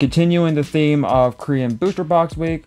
Continuing the theme of Korean Booster Box Week,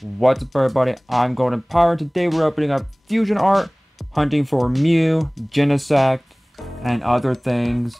what's up everybody, I'm Golden Pyroar, today we're opening up Fusion Art, hunting for Mew, Genesect, and other things.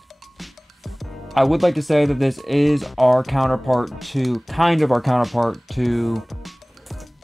I would like to say that this is our counterpart to, kind of our counterpart to,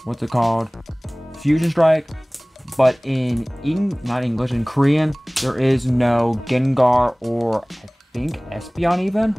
what's it called, Fusion Strike, but in, Eng not English, in Korean, there is no Gengar or I think Espeon even.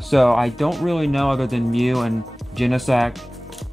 So I don't really know other than Mew and Genesect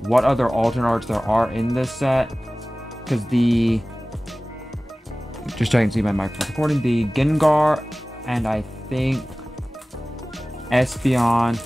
what other alternate arts there are in this set. Because the... Just checking to see my microphone recording. The Gengar and I think Espeon.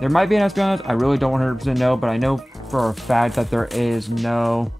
There might be an Espeon. I really don't 100% know, but I know for a fact that there is no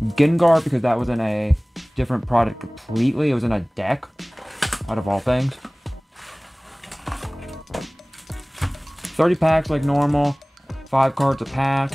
Gengar because that was in a different product completely. It was in a deck, out of all things. 30 packs like normal. Five cards a pack.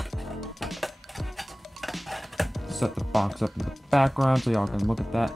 Set the box up in the background so y'all can look at that.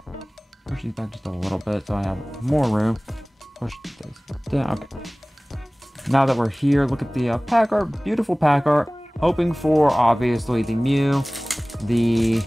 Push these back just a little bit so I have more room. Push this down. Okay. Now that we're here, look at the uh, pack art. Beautiful pack art. Hoping for, obviously, the Mew. The...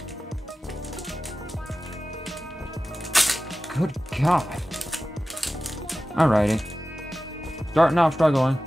Good God. Alrighty. Starting off struggling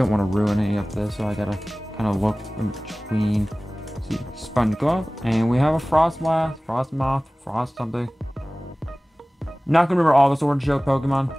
don't want to ruin any of this, so I gotta kind of look in between. See, Glove, and we have a Frosmoth, Frosmoth, Frost moth, frost something. Not gonna remember all the Sword Shield Pokemon.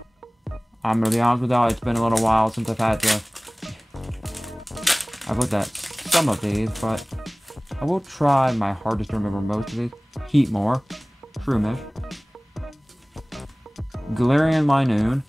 I'm gonna be honest with y'all, it's been a little while since I've had to... I've looked at some of these, but I will try my hardest to remember most of these. Heatmor, Shroomish, Galarian Linoone,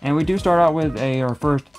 and we do start out with a, our first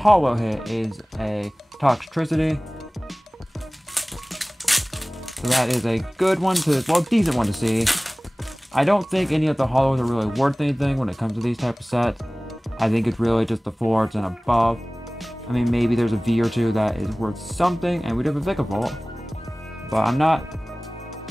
holo hit is a Toxtricity. So that is a good one to, well, decent one to see. I don't think any of the holos are really worth anything when it comes to these type of sets. I think it's really just the arts and above. I mean, maybe there's a V or two that is worth something, and we do have a Vikavolt. But I'm not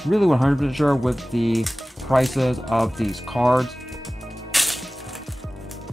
really 100% sure with the prices of these cards.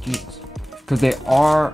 Jesus. Because they are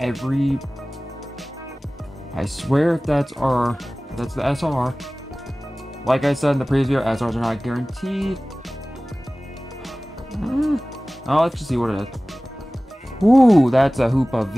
every... I swear if that's our... That's the SR. Like I said in the previous video, SRs are not guaranteed. Mm. Oh, let's just see what it is. Ooh, that's a Hoopa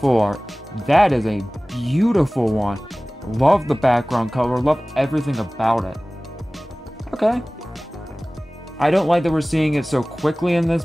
V4. That is a beautiful one. Love the background color. Love everything about it. Okay. I don't like that we're seeing it so quickly in this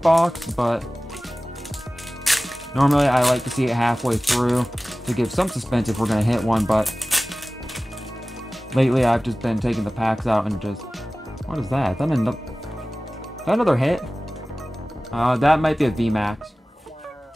box, but Normally, I like to see it halfway through to give some suspense if we're going to hit one, but lately I've just been taking the packs out and just... What is that? Is that, another, is that another hit? Uh, that might be a VMAX.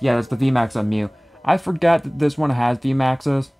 Yeah, that's the VMAX on Mew. I forgot that this one has VMAXs.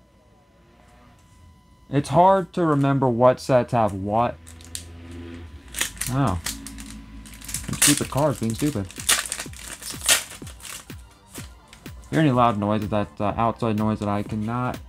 It's hard to remember what sets have what. Oh. Some stupid cards being stupid hear any loud noises, that's uh, outside noise that I cannot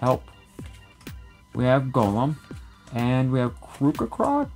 help. We have Golem, and we have Krokorok.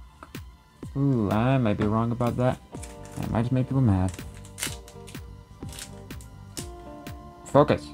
Ooh, I might be wrong about that. That might just make people mad. Focus.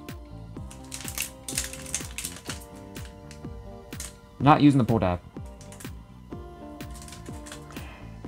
Not using the pull tab.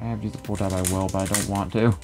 I have used the pull tab, I will, but I don't want to.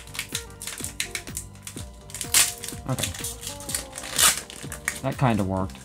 Okay. That kind of worked.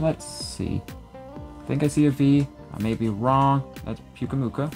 Let's see. I think I see a V. I may be wrong. That's Pyukumuku.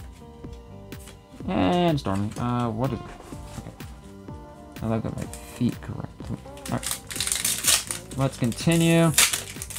And Stormy. Uh, what is it? Okay. I got my feet correctly. Alright. Let's continue.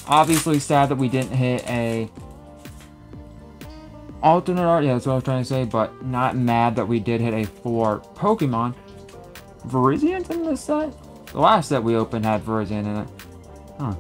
Obviously sad that we didn't hit a alternate art. Yeah, that's what I was trying to say, but not mad that we did hit a four Pokemon. Virizion in this set? The last set we opened had Virizion in it. Huh.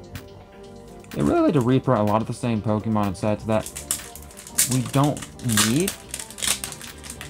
They really like to reprint a lot of the same Pokemon sets that we don't need.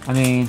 I mean,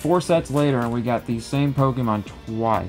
four sets later and we got these same Pokemon twice.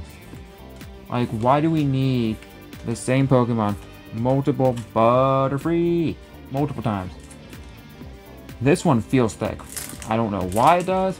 Like, why do we need the same Pokemon multiple Butterfree multiple times? This one feels thick. I don't know why it does,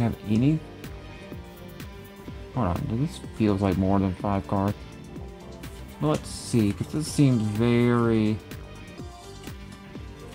We have any? Hold on, this feels like more than five cards. Let's see, because this seems very...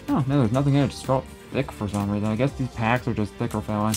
Oh, no, there's nothing in it. It just felt thick for some reason. I guess these packs are just thicker feeling.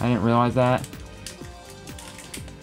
I didn't realize that.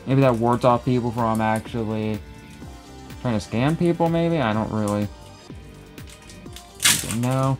Maybe that wards off people from actually trying to scam people, maybe? I don't really know.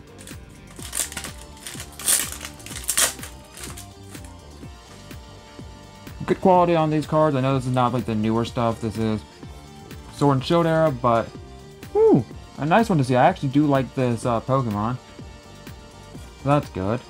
Good quality on these cards. I know this is not like the newer stuff. This is Sword and Shield era, but whew, a nice one to see. I actually do like this uh, Pokemon. That's good.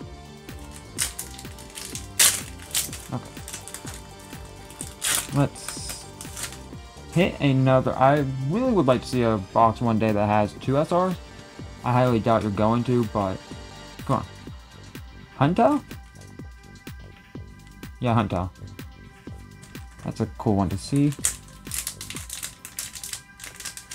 Okay. Let's hit another. I really would like to see a box one day that has two SRs. I highly doubt you're going to, but come on. Hunter? Yeah, Hunter. That's a cool one to see.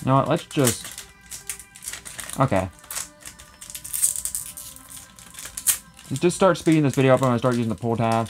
You know what, let's just... Okay. Just start speeding this video up, I'm gonna start using the pull tab.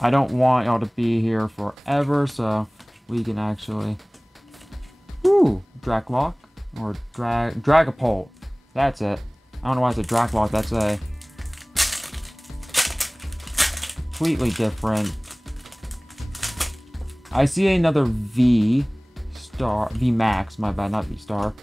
I don't want y'all to be here forever, so we can actually... Woo! lock Or Drag... Dragapult. That's it. I don't know why it's a Drakloak. that's a... Completely different. I see another V star, V max, my bad, not V star.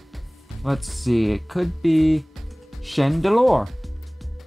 Let's see, it could be Chandelure.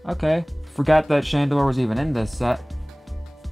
Okay, forgot that Chandelure was even in this set.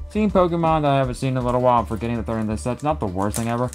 Seeing Pokemon that I haven't seen in a little while, I'm forgetting that they're in this set. It's not the worst thing ever.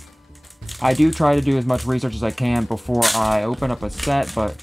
I do try to do as much research as I can before I open up a set, but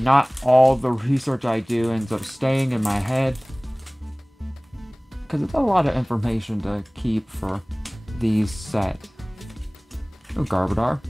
not all the research I do ends up staying in my head. Because it's a lot of information to keep for these sets. Oh, Garbodor.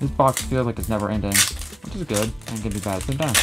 This box feels like it's never ending, which is good and can be bad at the same time.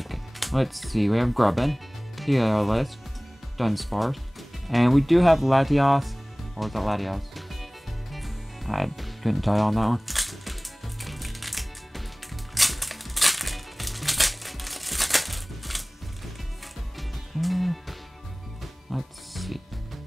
Okay, let's see. We have Grubbin, Heliolisk, Dunsparce, and we do have Latios, or is that Latios? I couldn't tell you on that one.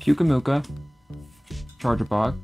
Pyukumuku, Charjabug.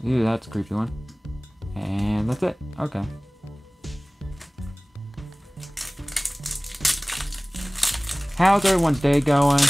Ew, that's a creepy one. And that's it. Okay. How's everyone's day going?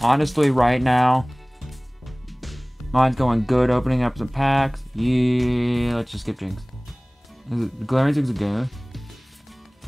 Honestly, right now, mine's going good. Opening up some packs. Yeah, let's just skip Jynx. Galarian Zigzagoon.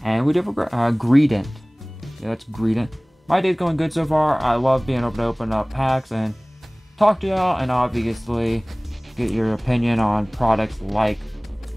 And we have a uh, Greedent. Yeah, that's Greedent my day's going good so far. I love being able to open up packs and talk to y'all and obviously get your opinion on products like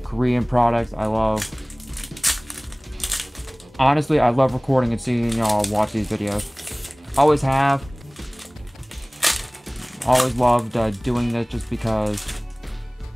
Korean products. I love, honestly, I love recording and seeing y'all watch these videos. Always have. Always loved uh, doing this just because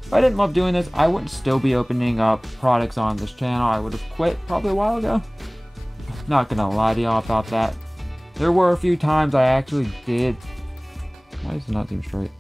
if I didn't love doing this, I wouldn't still be opening up products on this channel. I would have quit probably a while ago. Not gonna lie to y'all about that. There were a few times I actually did... Why does it not seem straight?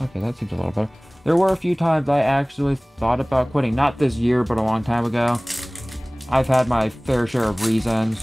Okay, that seems a little better. There were a few times I actually thought about quitting. Not this year, but a long time ago. I've had my fair share of reasons.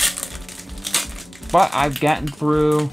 But I've gotten through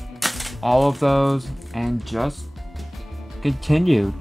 all of those and just continued.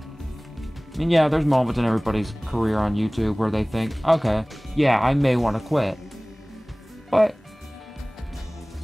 I mean, yeah, there's moments in everybody's career on YouTube where they think, okay, yeah, I may want to quit. But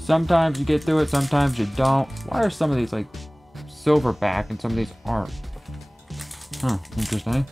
Sometimes you get through it, sometimes you don't. Why are some of these like silverback and some of these aren't? Huh, interesting.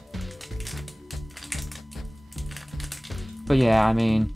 But yeah, I mean,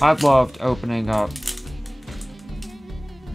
I've loved opening up.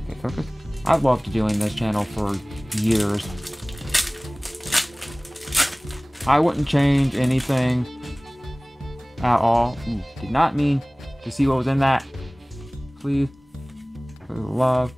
Okay, focus. I've loved doing this channel for years. I wouldn't change anything at all. Ooh, did not mean to see what was in that. Please love.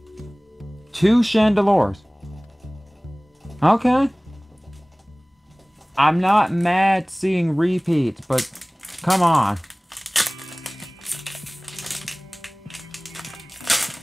Two Chandelures. Okay. I'm not mad seeing repeats, but come on.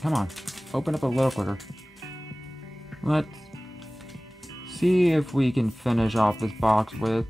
Come on. Open up a little quicker. Let's see if we can finish off this box with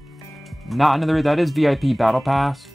not another. That is VIP Battle Pass.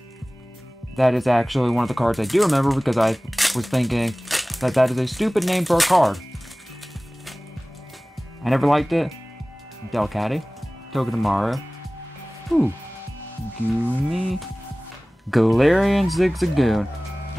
That is actually one of the cards I do remember because I was thinking that that is a stupid name for a card. I never liked it. Delcatty. Togedemaru. Ooh. Goomy. Galarian Zigzagoon.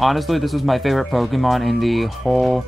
Honestly, this was my favorite Pokemon in the whole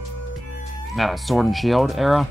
uh, Sword and Shield era.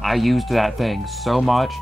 I used that thing so much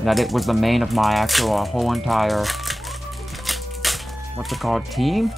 that it was the main of my actual uh, whole entire, what's it called, team?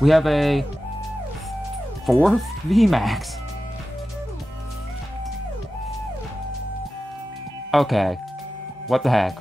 We have a fourth VMAX. Okay. What the heck?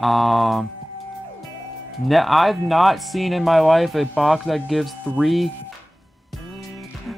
Um, I've not seen in my life a box that gives three.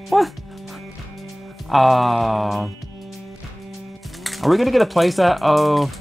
What? Uh, are we gonna get a playset of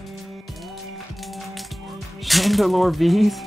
Chandelure V's?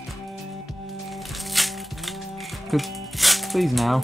Please now.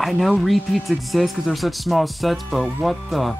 I know repeats exist because they're such small sets, but what the?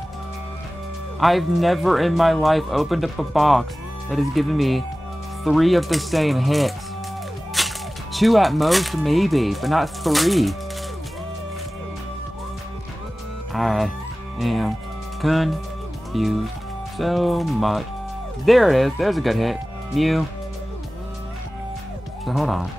I've never in my life opened up a box that has given me three of the same hits. Two at most, maybe, but not three. I am confused so much. There it is. There's a good hit. Mew. So hold on.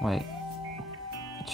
Wait.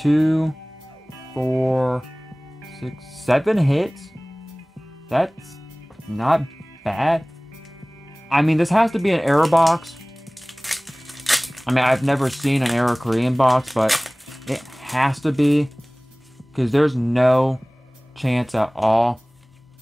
Two, four, six, seven hits? That's not bad. I mean, this has to be an error box. I mean, I've never seen an error Korean box, but it has to be. Because there's no chance at all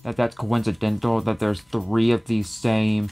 that that's coincidental that there's three of these same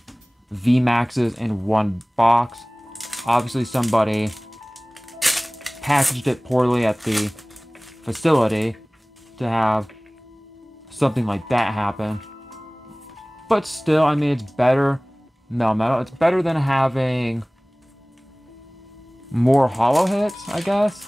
VMAXs in one box. Obviously, somebody packaged it poorly at the facility to have something like that happen. But still, I mean, it's better. Melmetal. It's better than having more holo hits, I guess.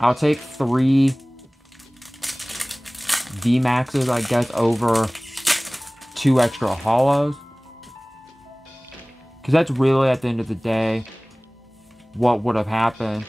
I'll take three VMAXs, I guess, over two extra holos. Because that's really, at the end of the day, what would have happened.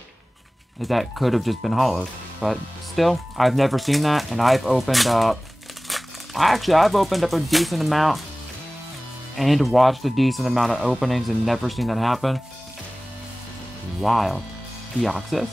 That could have just been holos. But still, I've never seen that, and I've opened up... Actually, I've opened up a decent amount and watched a decent amount of openings and never seen that happen. Wild. Deoxys.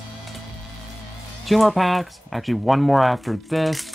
Two more packs. Actually, one more after this.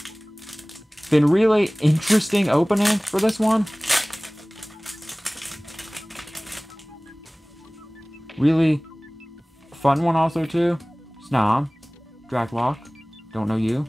Been really interesting opening for this one. Really fun one also too. Snom. Drakloak. Don't know you.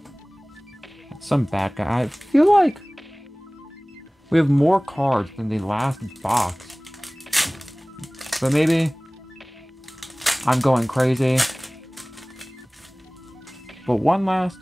Some bad guy. I feel like we have more cards than the last box. But maybe I'm going crazy. But one last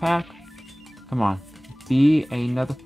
pack. Come on. Be another.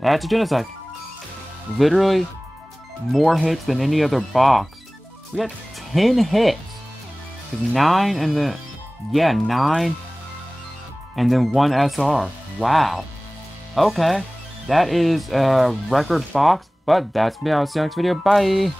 That's a Genesect. Literally more hits than any other box. We got 10 hits. 9 and the... Yeah, 9. And then 1 SR. Wow. Okay. That is a record box. But that's me. I'll see you next video. Bye.